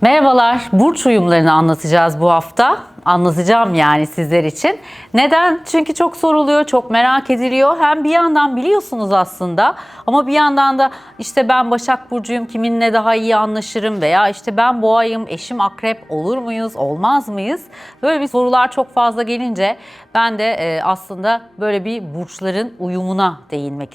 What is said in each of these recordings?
Merhabalar, burç uyumlarını anlatacağız bu hafta. Anlatacağım yani sizler için. Neden? Çünkü çok soruluyor, çok merak ediliyor. Hem bir yandan biliyorsunuz aslında ama bir yandan da işte ben Başak Burcu'yum, kiminle daha iyi anlaşırım veya işte ben Boğa'yım, eşim Akrep olur muyuz, olmaz mıyız? Böyle bir sorular çok fazla gelince ben de e, aslında böyle bir burçların uyumuna değinmek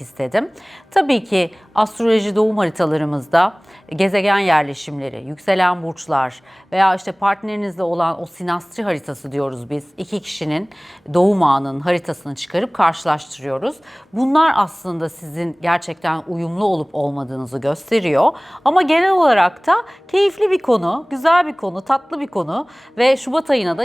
istedim. Tabii ki astroloji doğum haritalarımızda gezegen yerleşimleri, yükselen burçlar veya işte partnerinizle olan o sinastri haritası diyoruz biz. İki kişinin doğum anının haritasını çıkarıp karşılaştırıyoruz. Bunlar aslında sizin gerçekten uyumlu olup olmadığınızı gösteriyor. Ama genel olarak da keyifli bir konu, güzel bir konu, tatlı bir konu ve Şubat ayına da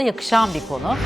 yakışan bir konu.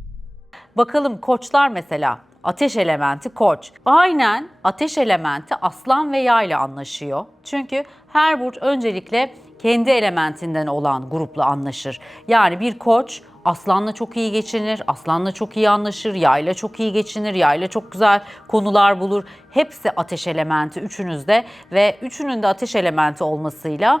Bakalım koçlar mesela ateş elementi koç. Aynen ateş elementi aslan ve yay ile anlaşıyor. Çünkü her burç öncelikle kendi elementinden olan grupla anlaşır. Yani bir koç aslanla çok iyi geçinir, aslanla çok iyi anlaşır, yayla çok iyi geçinir, yayla çok güzel konular bulur. Hepsi ateş elementi üçünüzde ve üçünün de ateş elementi olmasıyla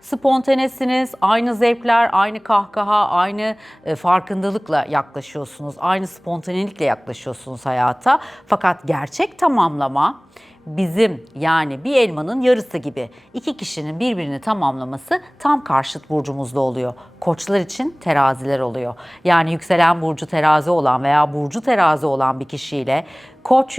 spontanesiniz, aynı zevkler, aynı kahkaha, aynı e, farkındalıkla yaklaşıyorsunuz, aynı spontanelikle yaklaşıyorsunuz hayata. Fakat gerçek tamamlama bizim yani bir elmanın yarısı gibi iki kişinin birbirini tamamlaması tam karşıt burcumuzda oluyor. Koçlar için teraziler oluyor. Yani yükselen burcu terazi olan veya burcu terazi olan bir kişiyle koç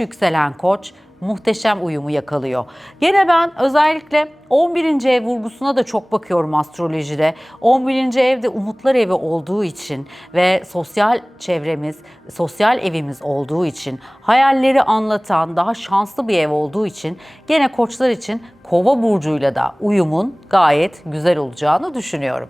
yükselen koç muhteşem uyumu yakalıyor. Gene ben özellikle 11. ev vurgusuna da çok bakıyorum astrolojide. 11. evde umutlar evi olduğu için ve sosyal çevremiz, sosyal evimiz olduğu için, hayalleri anlatan daha şanslı bir ev olduğu için gene koçlar için kova burcuyla da uyumun gayet güzel olacağını düşünüyorum.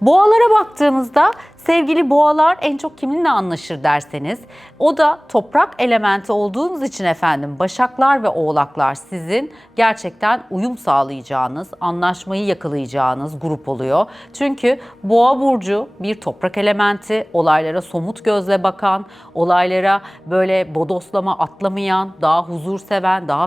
Boğalara baktığımızda sevgili boğalar en çok kiminle anlaşır derseniz o da toprak elementi olduğunuz için efendim başaklar ve oğlaklar sizin gerçekten uyum sağlayacağınız, anlaşmayı yakalayacağınız grup oluyor. Çünkü boğa burcu bir toprak elementi, olaylara somut gözle bakan, olaylara böyle bodoslama atlamayan, daha huzur seven, daha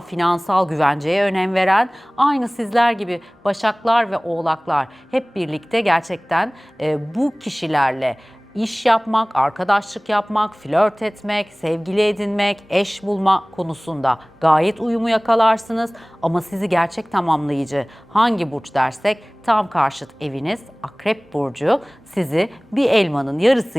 finansal güvenceye önem veren, aynı sizler gibi başaklar ve oğlaklar hep birlikte gerçekten e, bu kişilerle iş yapmak, arkadaşlık yapmak, flört etmek, sevgili edinmek, eş bulma konusunda gayet uyumu yakalarsınız. Ama sizi gerçek tamamlayıcı hangi burç dersek tam karşıt eviniz Akrep Burcu sizi bir elmanın yarısı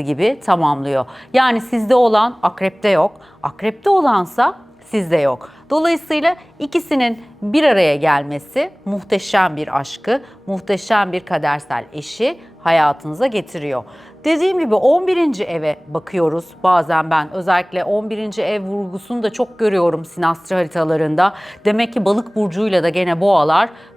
gibi tamamlıyor. Yani sizde olan Akrep'te yok, Akrep'te olansa sizde yok. Dolayısıyla ikisinin bir araya gelmesi muhteşem bir aşkı, muhteşem bir kadersel eşi hayatınıza getiriyor. Dediğim gibi 11. eve bakıyoruz bazen ben. Özellikle 11. ev vurgusunu da çok görüyorum sinastri haritalarında. Demek ki balık burcuyla da gene boğalar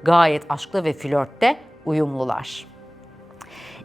gayet aşkla ve flörtte uyumlular.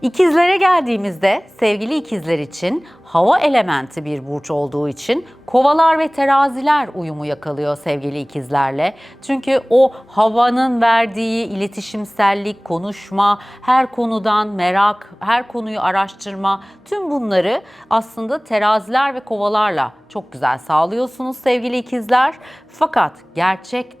İkizlere geldiğimizde sevgili ikizler için hava elementi bir burç olduğu için kovalar ve teraziler uyumu yakalıyor sevgili ikizlerle. Çünkü o havanın verdiği iletişimsellik, konuşma, her konudan merak, her konuyu araştırma tüm bunları aslında teraziler ve kovalarla çok güzel sağlıyorsunuz sevgili ikizler. Fakat gerçek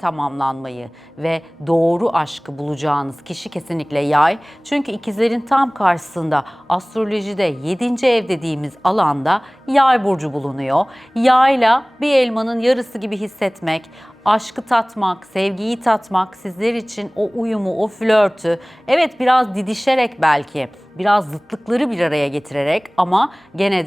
tamamlanmayı ve doğru aşkı bulacağınız kişi kesinlikle yay. Çünkü ikizlerin tam karşısında astrolojide 7. ev dediğimiz alanda yay burcu bulunuyor. Yayla bir elmanın yarısı gibi hissetmek, aşkı tatmak, sevgiyi tatmak sizler için o uyumu, o flörtü evet biraz didişerek belki biraz zıtlıkları bir araya getirerek ama gene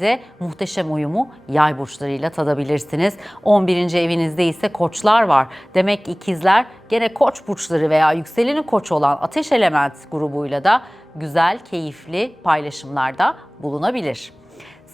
de muhteşem uyumu yay burçlarıyla tadabilirsiniz. 11. evinizde ise koçlar var. Demek ki ikizler gene koç burçları veya yükseleni koç olan ateş element grubuyla da güzel, keyifli paylaşımlarda bulunabilir.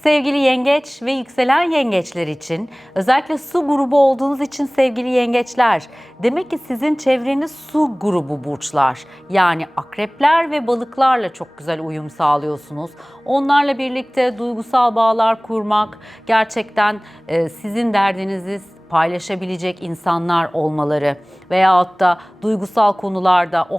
Sevgili yengeç ve yükselen yengeçler için özellikle su grubu olduğunuz için sevgili yengeçler demek ki sizin çevreniz su grubu burçlar. Yani akrepler ve balıklarla çok güzel uyum sağlıyorsunuz. Onlarla birlikte duygusal bağlar kurmak gerçekten e, sizin derdinizi paylaşabilecek insanlar olmaları veyahut da duygusal konularda o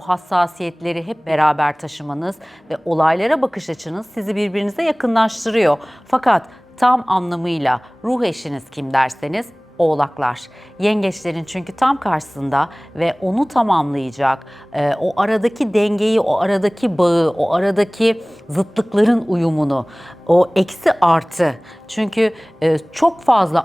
hassasiyetleri hep beraber taşımanız ve olaylara bakış açınız sizi birbirinize yakınlaştırıyor. Fakat tam anlamıyla ruh eşiniz kim derseniz Oğlaklar. Yengeçlerin çünkü tam karşısında ve onu tamamlayacak, e, o aradaki dengeyi, o aradaki bağı, o aradaki zıtlıkların uyumunu, o eksi artı. Çünkü e, çok fazla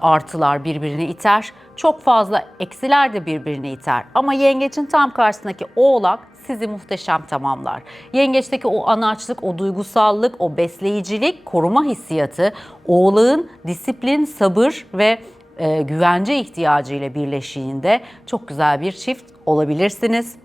artılar birbirini iter, çok fazla eksiler de birbirini iter. Ama yengeçin tam karşısındaki oğlak sizi muhteşem tamamlar. Yengeçteki o anaçlık, o duygusallık, o besleyicilik, koruma hissiyatı, oğlağın disiplin, sabır ve e, güvence ihtiyacı ile birleşiğinde çok güzel bir çift olabilirsiniz.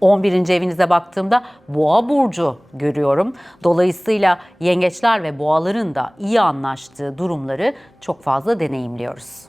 11. evinize baktığımda boğa burcu görüyorum. Dolayısıyla yengeçler ve boğaların da iyi anlaştığı durumları çok fazla deneyimliyoruz.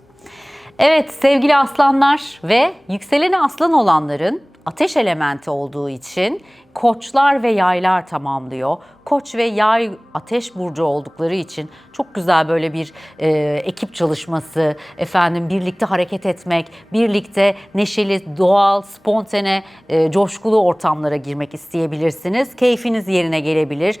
Evet sevgili aslanlar ve yükseleni aslan olanların ateş elementi olduğu için koçlar ve yaylar tamamlıyor. Koç ve yay ateş burcu oldukları için çok güzel böyle bir e, ekip çalışması, efendim birlikte hareket etmek, birlikte neşeli, doğal, spontane, e, coşkulu ortamlara girmek isteyebilirsiniz. Keyfiniz yerine gelebilir.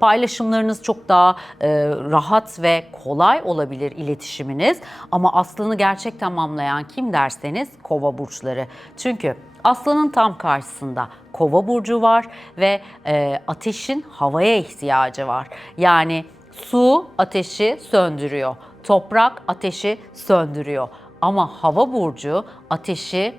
Paylaşımlarınız çok daha e, rahat ve kolay olabilir iletişiminiz. Ama aslanı gerçek tamamlayan kim derseniz kova burçları. Çünkü Aslanın tam karşısında kova burcu var ve e, ateşin havaya ihtiyacı var. Yani su ateşi söndürüyor, toprak ateşi söndürüyor. Ama hava burcu ateşi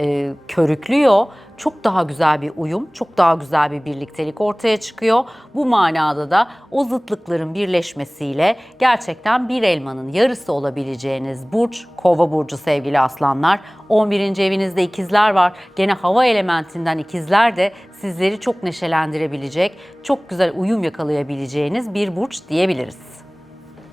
e, körüklüyor. Çok daha güzel bir uyum, çok daha güzel bir birliktelik ortaya çıkıyor. Bu manada da o zıtlıkların birleşmesiyle gerçekten bir elmanın yarısı olabileceğiniz burç Kova burcu sevgili aslanlar. 11. evinizde ikizler var. Gene hava elementinden ikizler de sizleri çok neşelendirebilecek, çok güzel uyum yakalayabileceğiniz bir burç diyebiliriz.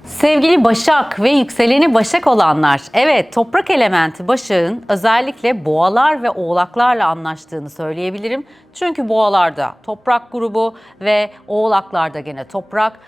Sevgili Başak ve yükseleni Başak olanlar, evet toprak elementi Başak'ın özellikle boğalar ve oğlaklarla anlaştığını söyleyebilirim. Çünkü boğalarda toprak grubu ve oğlaklarda gene toprak.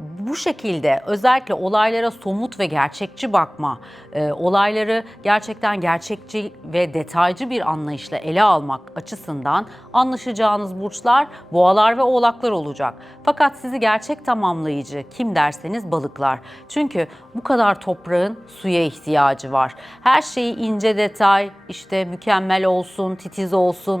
Bu şekilde özellikle olaylara somut ve gerçekçi bakma, e, olayları gerçekten gerçekçi ve detaycı bir anlayışla ele almak açısından anlaşacağınız burçlar boğalar ve oğlaklar olacak. Fakat sizi gerçek tamamlayıcı kim derseniz balıklar. Çünkü bu kadar toprağın suya ihtiyacı var. Her şeyi ince detay, işte mükemmel olsun, titiz olsun,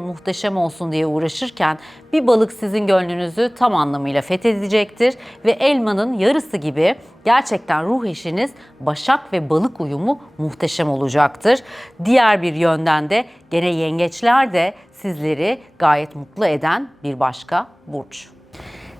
muhteşem olsun diye uğraşırken bir balık sizin gönlünüzü tam anlamıyla fethedecektir ve elmanın yarısı gibi gerçekten ruh eşiniz başak ve balık uyumu muhteşem olacaktır. Diğer bir yönden de gene yengeçler de sizleri gayet mutlu eden bir başka burç.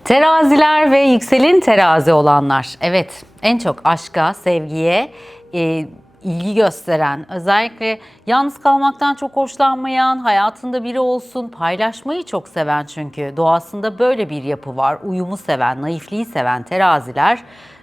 Teraziler ve yükselin terazi olanlar. Evet, en çok aşka, sevgiye, e, ilgi gösteren, özellikle yalnız kalmaktan çok hoşlanmayan, hayatında biri olsun, paylaşmayı çok seven çünkü doğasında böyle bir yapı var. Uyumu seven, naifliği seven teraziler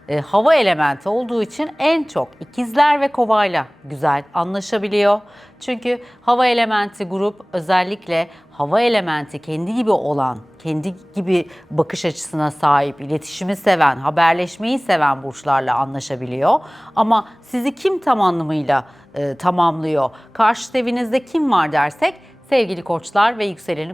e, hava elementi olduğu için en çok ikizler ve kovayla güzel anlaşabiliyor. Çünkü hava elementi grup özellikle hava elementi kendi gibi olan, kendi gibi bakış açısına sahip, iletişimi seven, haberleşmeyi seven burçlarla anlaşabiliyor. Ama sizi kim tam anlamıyla e, tamamlıyor? Karşı evinizde kim var dersek sevgili koçlar ve yükseleni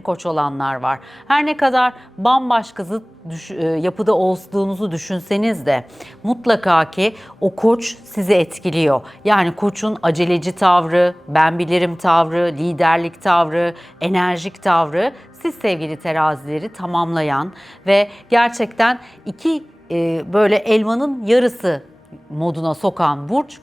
koç olanlar var. Her ne kadar bambaşka zıt düş- e, yapıda olduğunuzu düşünseniz de mutlaka ki o koç sizi etkiliyor. Yani koçun aceleci tavrı, ben bilirim tavrı, liderlik tavrı, enerjik tavrı siz sevgili terazileri tamamlayan ve gerçekten iki e, böyle elmanın yarısı moduna sokan burç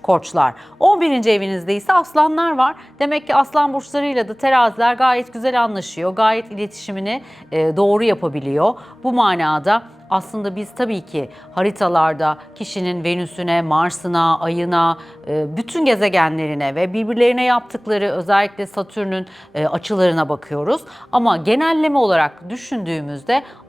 koçlar. 11. evinizde ise aslanlar var. Demek ki aslan burçlarıyla da teraziler gayet güzel anlaşıyor. Gayet iletişimini e, doğru yapabiliyor. Bu manada aslında biz tabii ki haritalarda kişinin Venüs'üne, Mars'ına, Ay'ına, e, bütün gezegenlerine ve birbirlerine yaptıkları özellikle Satürn'ün e, açılarına bakıyoruz. Ama genelleme olarak düşündüğümüzde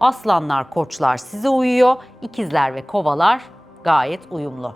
aslanlar, koçlar size uyuyor, ikizler ve kovalar gayet uyumlu.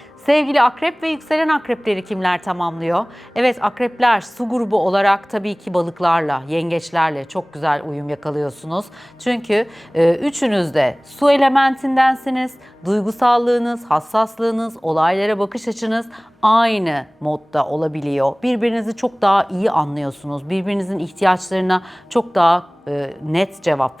Sevgili akrep ve yükselen akrepleri kimler tamamlıyor? Evet akrepler su grubu olarak tabii ki balıklarla, yengeçlerle çok güzel uyum yakalıyorsunuz. Çünkü e, üçünüz de su elementindensiniz. Duygusallığınız, hassaslığınız, olaylara bakış açınız aynı modda olabiliyor. Birbirinizi çok daha iyi anlıyorsunuz. Birbirinizin ihtiyaçlarına çok daha e, net cevap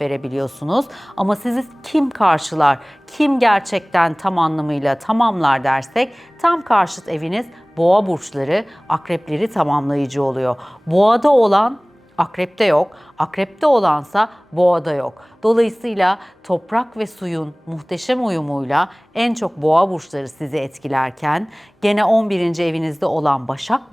verebiliyorsunuz. Ama sizi kim karşılar, kim gerçekten tam anlamıyla tamamlar dersek tam karşıt eviniz boğa burçları, akrepleri tamamlayıcı oluyor. Boğada olan Akrepte yok. Akrepte olansa boğada yok. Dolayısıyla toprak ve suyun muhteşem uyumuyla en çok boğa burçları sizi etkilerken gene 11. evinizde olan başak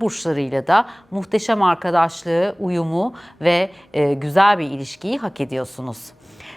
burçlarıyla da muhteşem arkadaşlığı, uyumu ve e, güzel bir ilişkiyi hak ediyorsunuz.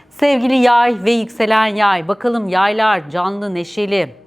Sevgili yay ve yükselen yay, bakalım yaylar canlı, neşeli,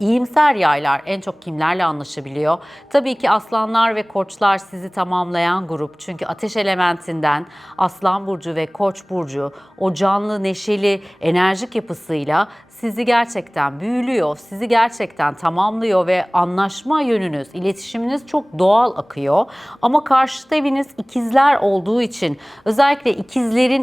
İyimser yaylar en çok kimlerle anlaşabiliyor? Tabii ki aslanlar ve koçlar sizi tamamlayan grup. Çünkü ateş elementinden aslan burcu ve koç burcu o canlı, neşeli, enerjik yapısıyla sizi gerçekten büyülüyor, sizi gerçekten tamamlıyor ve anlaşma yönünüz, iletişiminiz çok doğal akıyor. Ama karşıt eviniz ikizler olduğu için özellikle ikizlerin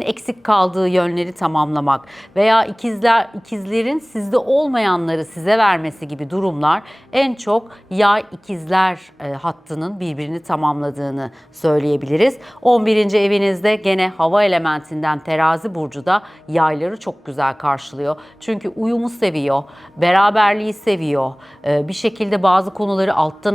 eksik kaldığı yönleri tamamlamak veya ikizler ikizlerin sizde olmayanları size vermesi gibi durumlar en çok yay ikizler e, hattının birbirini tamamladığını söyleyebiliriz. 11. evinizde gene hava elementinden terazi burcu da yayları çok güzel karşılıyor. Çünkü uyumu seviyor, beraberliği seviyor, e, bir şekilde bazı konuları alttan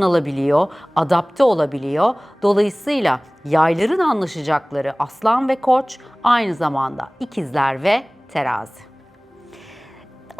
alabiliyor, adapte olabiliyor. Dolayısıyla yayların anlaşacakları aslan ve koç aynı zamanda ikizler ve terazi.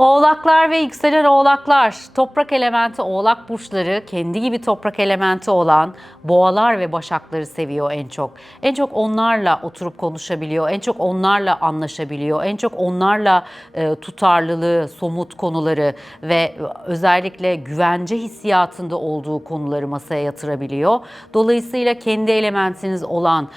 Oğlaklar ve yükselen oğlaklar, toprak elementi oğlak burçları, kendi gibi toprak elementi olan boğalar ve başakları seviyor en çok. En çok onlarla oturup konuşabiliyor, en çok onlarla anlaşabiliyor, en çok onlarla e, tutarlılığı, somut konuları ve özellikle güvence hissiyatında olduğu konuları masaya yatırabiliyor. Dolayısıyla kendi elementiniz olan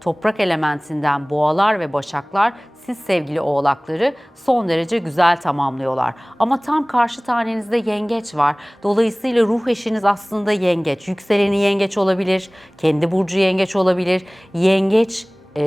toprak elementinden boğalar ve başaklar siz sevgili oğlakları son derece güzel tamamlıyorlar. Ama tam karşı tanenizde yengeç var. Dolayısıyla ruh eşiniz aslında yengeç. Yükseleni yengeç olabilir, kendi burcu yengeç olabilir. Yengeç e,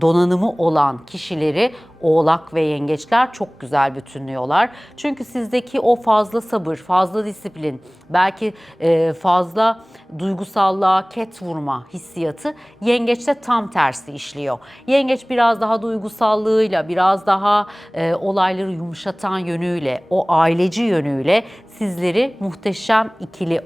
donanımı olan kişileri oğlak ve yengeçler çok güzel bütünlüyorlar. Çünkü sizdeki o fazla sabır, fazla disiplin, belki e, fazla duygusallığa ket vurma hissiyatı yengeçte tam tersi işliyor. Yengeç biraz daha duygusallığıyla, biraz daha e, olayları yumuşatan yönüyle, o aileci yönüyle sizleri muhteşem ikili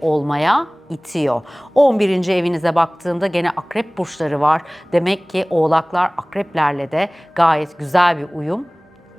olmaya itiyor. 11. evinize baktığımda gene akrep burçları var. Demek ki oğlaklar akreplerle de gayet güzel bir uyum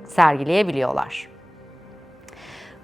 sergileyebiliyorlar.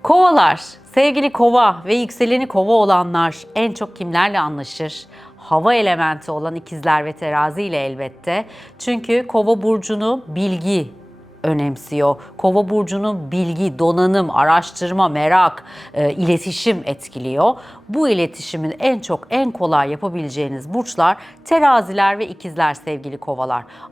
Kovalar, sevgili kova ve yükseleni kova olanlar en çok kimlerle anlaşır? Hava elementi olan ikizler ve terazi ile elbette. Çünkü kova burcunu bilgi önemsiyor. Kova burcunu bilgi, donanım, araştırma, merak, e, iletişim etkiliyor. Bu iletişimin en çok en kolay yapabileceğiniz burçlar teraziler ve ikizler sevgili kovalar.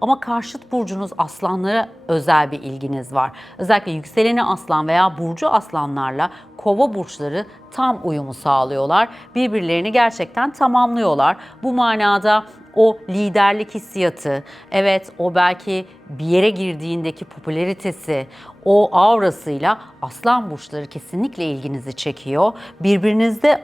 Ama karşıt burcunuz aslanlara özel bir ilginiz var. Özellikle yükseleni aslan veya burcu aslanlarla kova burçları tam uyumu sağlıyorlar. Birbirlerini gerçekten tamamlıyorlar. Bu manada o liderlik hissiyatı, evet o belki bir yere girdiğindeki popülaritesi, o aurasıyla aslan burçları kesinlikle ilginizi çekiyor. Birbirinizde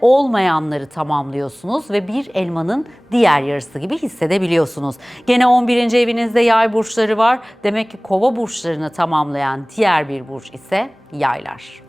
olmayanları tamamlıyorsunuz ve bir elmanın diğer yarısı gibi hissedebiliyorsunuz. Gene 11. evinizde yay burçları var. Demek ki kova burçlarını tamamlayan diğer bir burç ise yaylar.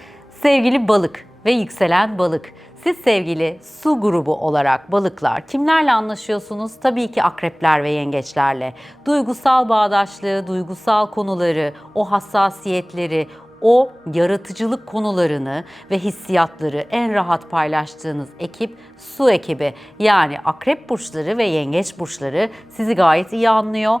Sevgili balık ve yükselen balık. Siz sevgili su grubu olarak balıklar kimlerle anlaşıyorsunuz? Tabii ki akrepler ve yengeçlerle. Duygusal bağdaşlığı, duygusal konuları, o hassasiyetleri, o yaratıcılık konularını ve hissiyatları en rahat paylaştığınız ekip su ekibi. Yani akrep burçları ve yengeç burçları sizi gayet iyi anlıyor.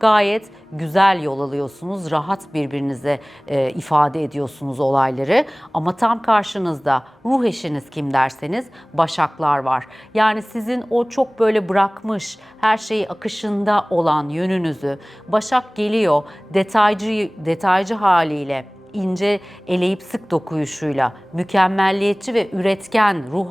Gayet güzel yol alıyorsunuz. Rahat birbirinize e, ifade ediyorsunuz olayları. Ama tam karşınızda ruh eşiniz kim derseniz başaklar var. Yani sizin o çok böyle bırakmış her şeyi akışında olan yönünüzü başak geliyor detaycı detaycı haliyle ince eleyip sık dokuyuşuyla, mükemmelliyetçi ve üretken ruh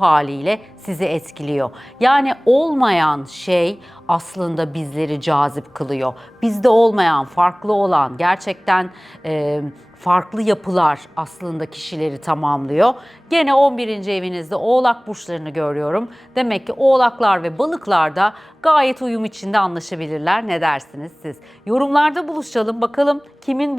haliyle sizi etkiliyor. Yani olmayan şey aslında bizleri cazip kılıyor. Bizde olmayan, farklı olan, gerçekten e, farklı yapılar aslında kişileri tamamlıyor. Gene 11. evinizde oğlak burçlarını görüyorum. Demek ki oğlaklar ve balıklar da gayet uyum içinde anlaşabilirler. Ne dersiniz siz? Yorumlarda buluşalım. Bakalım kimin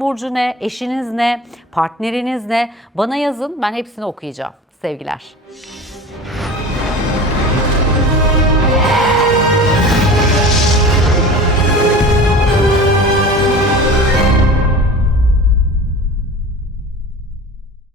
burcu ne, eşiniz ne, partneriniz ne? Bana yazın ben hepsini okuyacağım. Sevgiler.